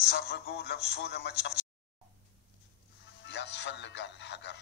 ሰርጎ ለብሶ ለመጨፍ ያስፈልጋል ሀገር።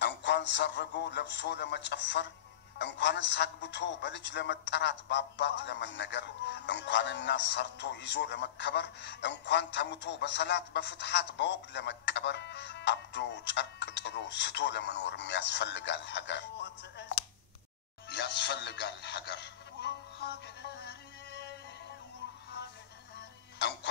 እንኳን ሰርጎ ለብሶ ለመጨፈር እንኳንስ አግብቶ በልጅ ለመጠራት በአባት ለመነገር እንኳንና ሰርቶ ይዞ ለመከበር እንኳን ተምቶ በሰላት በፍትሐት በወግ ለመቀበር አብዶ ጨርቅ ጥሎ ስቶ ለመኖርም ያስፈልጋል ሀገር። ያስፈልጋል ሀገር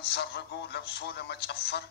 እንኳን ሰርጎ ለብሶ ለመጨፈር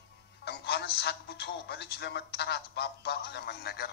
እንኳንስ አግብቶ በልጅ ለመጠራት በአባት ለመነገር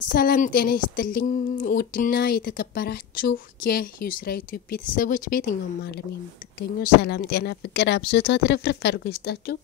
ሰላም ጤና ይስጥልኝ። ውድና የተከበራችሁ የዩስራ ዩቲዩብ ቤተሰቦች በየትኛውም ዓለም የምትገኙ ሰላም ጤና ፍቅር አብዝቶ ትርፍርፍ አድርጎ ይስጣችሁ።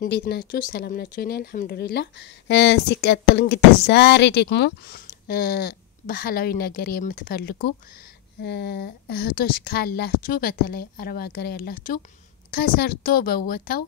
እንዴት ናችሁ? ሰላም ናቸው? እኔ አልሐምዱሊላ። ሲቀጥል እንግዲህ ዛሬ ደግሞ ባህላዊ ነገር የምትፈልጉ እህቶች ካላችሁ በተለይ አረብ ሀገር ያላችሁ ከሰርቶ በቦታው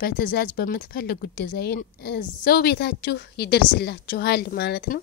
በትዕዛዝ በምትፈልጉት ዲዛይን እዛው ቤታችሁ ይደርስላችኋል ማለት ነው።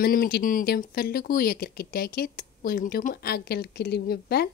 ምን ምንድን እንደምትፈልጉ የግድግዳ ጌጥ ወይም ደግሞ አገልግል የሚባል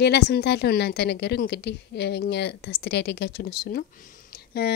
ሌላ ስምት አለው እናንተ ነገሩ እንግዲህ እኛ ታስተዳደጋችን እሱ ነው።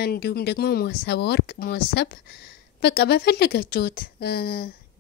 እንዲሁም ደግሞ ሞሰብ ወርቅ ሞሰብ በቃ በፈለጋችሁት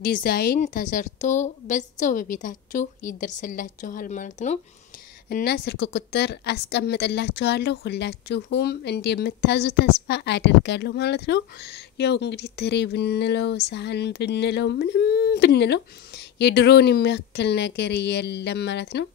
ዲዛይን ተሰርቶ በዛው በቤታችሁ ይደርስላችኋል ማለት ነው። እና ስልክ ቁጥር አስቀምጥላችኋለሁ ሁላችሁም እንደምታዙ ተስፋ አደርጋለሁ ማለት ነው። ያው እንግዲህ ትሪ ብንለው ሳህን ብንለው ምንም ብንለው የድሮውን የሚያክል ነገር የለም ማለት ነው።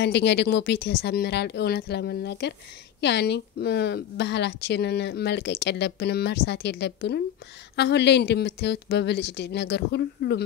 አንደኛ ደግሞ ቤት ያሳምራል። እውነት ለመናገር ያኔ ባህላችንን መልቀቅ የለብንም መርሳት የለብንም። አሁን ላይ እንደምታዩት በብልጭ ነገር ሁሉም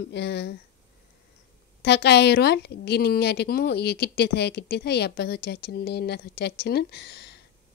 ተቀያይሯል። ግን እኛ ደግሞ የግዴታ የግዴታ የአባቶቻችንና የእናቶቻችንን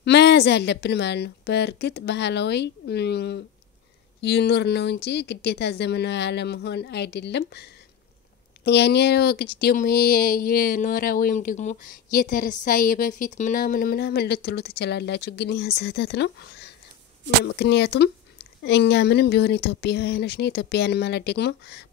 መያዝ አለብን ማለት ነው። በእርግጥ ባህላዊ ይኑር ነው እንጂ ግዴታ ዘመናዊ አለመሆን አይደለም። ያኔ ወግጅ ደግሞ የኖረ ወይም ደግሞ የተረሳ የበፊት ምናምን ምናምን ልትሉ ትችላላችሁ። ግን ይህ ስህተት ነው። ምክንያቱም እኛ ምንም ቢሆን ኢትዮጵያውያኖች ነው። ኢትዮጵያውያን ማለት ደግሞ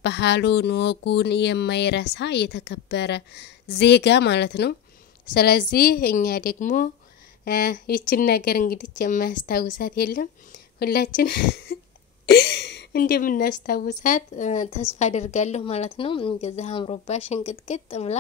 ባህሉን ወጉን የማይረሳ የተከበረ ዜጋ ማለት ነው። ስለዚህ እኛ ደግሞ ይችን ነገር እንግዲህ የማያስታውሳት የለም ሁላችን እንደምናስታውሳት ተስፋ አደርጋለሁ ማለት ነው። እንደዛ አምሮባ ሽንቅጥቅጥ ብላ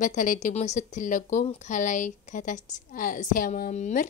በተለይ ደግሞ ስትለጎም ከላይ ከታች ሲያማምር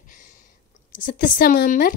ስትሰማመር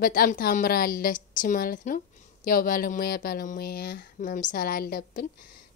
በጣም ታምራለች ማለት ነው። ያው ባለሙያ ባለሙያ መምሰል አለብን።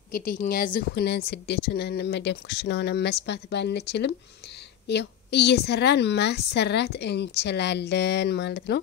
እንግዲህ እኛ ዝህ ሁነን ስደት ሁነን መደብ ኩሽና ሆነን መስፋት ባንችልም ያው እየሰራን ማሰራት እንችላለን ማለት ነው።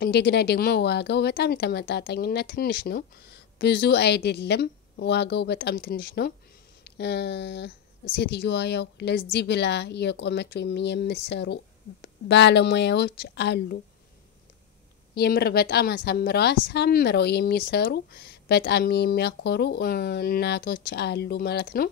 እንደገና ደግሞ ዋጋው በጣም ተመጣጣኝና ትንሽ ነው። ብዙ አይደለም። ዋጋው በጣም ትንሽ ነው። ሴትዮዋ ያው ለዚህ ብላ የቆመች ወይም የምሰሩ ባለሙያዎች አሉ። የምር በጣም አሳምረው አሳምረው የሚሰሩ በጣም የሚያኮሩ እናቶች አሉ ማለት ነው።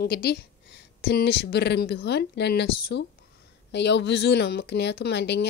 እንግዲህ ትንሽ ብርም ቢሆን ለነሱ ያው ብዙ ነው። ምክንያቱም አንደኛ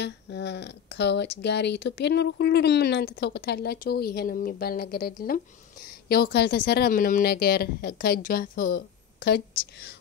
ከወጭ ጋር የኢትዮጵያ ኑሮ ሁሉንም እናንተ ታውቁታላችሁ። ይሄ ነው የሚባል ነገር አይደለም። ያው ካልተሰራ ምንም ነገር ከእጅ አፍ ከእጅ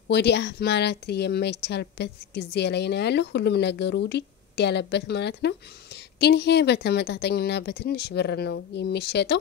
ወደ አፍ ማለት የማይቻልበት ጊዜ ላይ ነው ያለው። ሁሉም ነገሩ ውድድ ያለበት ማለት ነው። ግን ይሄ በተመጣጣኝና በትንሽ ብር ነው የሚሸጠው።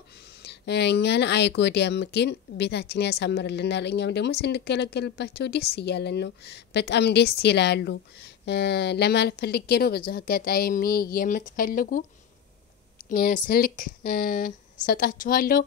እኛን አይጎዳም፣ ግን ቤታችን ያሳምርልናል። እኛም ደግሞ ስንገለገልባቸው ደስ እያለን ነው። በጣም ደስ ይላሉ ለማለት ፈልጌ ነው። በዙ አጋጣሚ የምትፈልጉ ስልክ ሰጣችኋለሁ።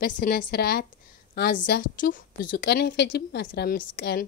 በስነ ስርዓት አዛችሁ ብዙ ቀን አይፈጅም። አስራ አምስት ቀን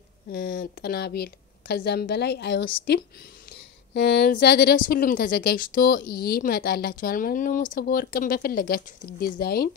ጥናቢል ከዛም በላይ አይወስድም። እዛ ድረስ ሁሉም ተዘጋጅቶ ይመጣላችኋል ማለት ነው። ሞሰብ ወርቅም በፈለጋችሁት ዲዛይን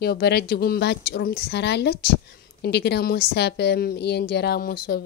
ያው በረጅሙም ባጭሩም ትሰራለች። እንደገና ሞሰብም የእንጀራ ሞሰብ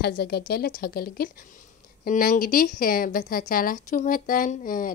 ታዘጋጃለች አገልግል እና እንግዲህ በተቻላችሁ መጠን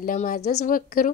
ለማዘዝ ሞክሩ።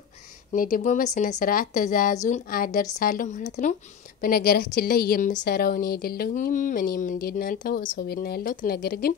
እኔ ደግሞ በስነ ስርዓት ትዕዛዙን አደርሳለሁ ማለት ነው። በነገራችን ላይ የምሰራው እኔ አይደለሁኝም። እኔም እንደ እናንተው ሰው ቤት ነው ያለሁት። ነገር ግን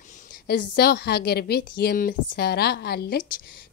እዛው ሀገር ቤት የምትሰራ አለች።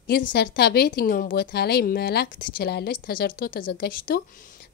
ግን ሰርታ በየትኛውም ቦታ ላይ መላክ ትችላለች። ተሰርቶ ተዘጋጅቶ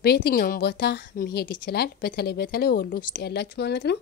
በየትኛውም ቦታ መሄድ ይችላል። በተለይ በተለይ ወሎ ውስጥ ያላችሁ ማለት ነው።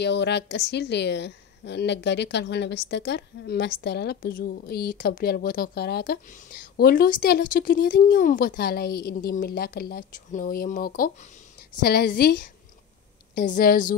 ያው ራቅ ሲል ነጋዴ ካልሆነ በስተቀር ማስተላለፍ ብዙ ይከብዳል፣ ቦታው ከራቀ። ወሎ ውስጥ ያላችሁ ግን የትኛውም ቦታ ላይ እንደሚላክላችሁ ነው የማውቀው። ስለዚህ እዘዙ።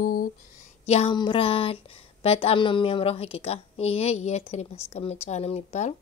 ያምራል፣ በጣም ነው የሚያምረው። ሀቂቃ ይሄ የትሪ ማስቀመጫ ነው የሚባለው።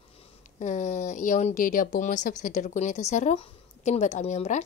ያው እንደ ዳቦ መሶብ ተደርጎ ነው የተሰራው፣ ግን በጣም ያምራል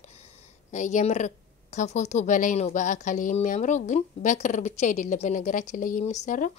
የምር ከፎቶ በላይ ነው በአካል የሚያምረው። ግን በክር ብቻ አይደለም በነገራችን ላይ የሚሰራው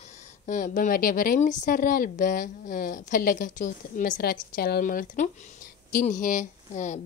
በማዳበሪያ የሚሰራል። በፈለጋችሁት መስራት ይቻላል ማለት ነው። ግን ይሄ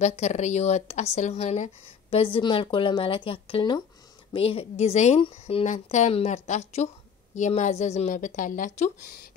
በክር የወጣ ስለሆነ በዚህ መልኩ ለማለት ያክል ነው። ዲዛይን እናንተ መርጣችሁ የማዘዝ መብት አላችሁ።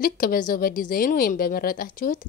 ልክ በዛው በዲዛይኑ ወይም በመረጣችሁት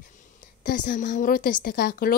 ተሰማምሮ ተስተካክሎ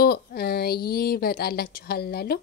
ይመጣላችኋል እላለሁ።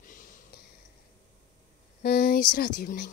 ይስራት ይሁነኝ።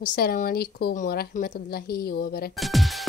ወሰላሙ አሌይኩም ወራህመቱላሂ ወበረካቱ